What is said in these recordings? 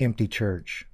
Empty church.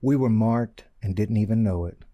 We were marked and didn't even know it.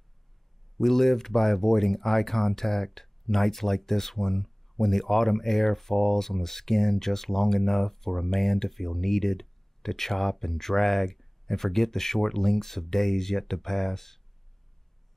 We lived by avoiding eye contact, nights like this one, when the autumn air falls on the skin just long enough for a man to feel needed, to chop and drag and forget the short lengths of days yet to pass.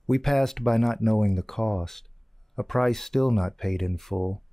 We passed by not knowing the cost, a price still not paid in full,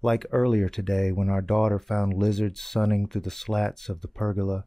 like earlier today when our daughter found lizards sunning through the slats of the pergola.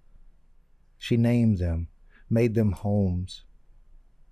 She named them, made them homes.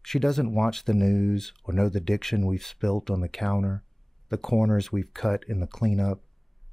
She doesn't watch the news or know the diction we've spilt on the counter, the corners we've cut in the cleanup,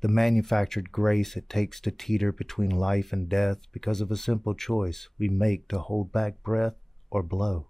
the manufactured grace it takes to teeter between life and death because of a simple choice we make to hold back breath or blow.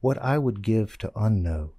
What I would give to unknow,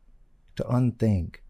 to unthink,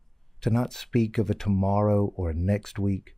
to not speak of a tomorrow or a next week.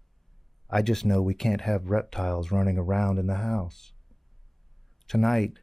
I just know we can't have reptiles running around in the house. Tonight,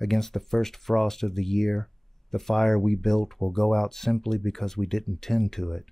against the first frost of the year, the fire we built will go out simply because we didn't tend to it.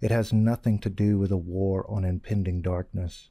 It has nothing to do with a war on impending darkness.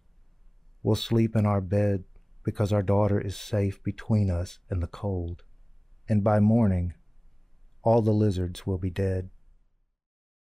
We'll sleep in our bed because our daughter is safe between us and the cold. And by morning, all the lizards will be dead.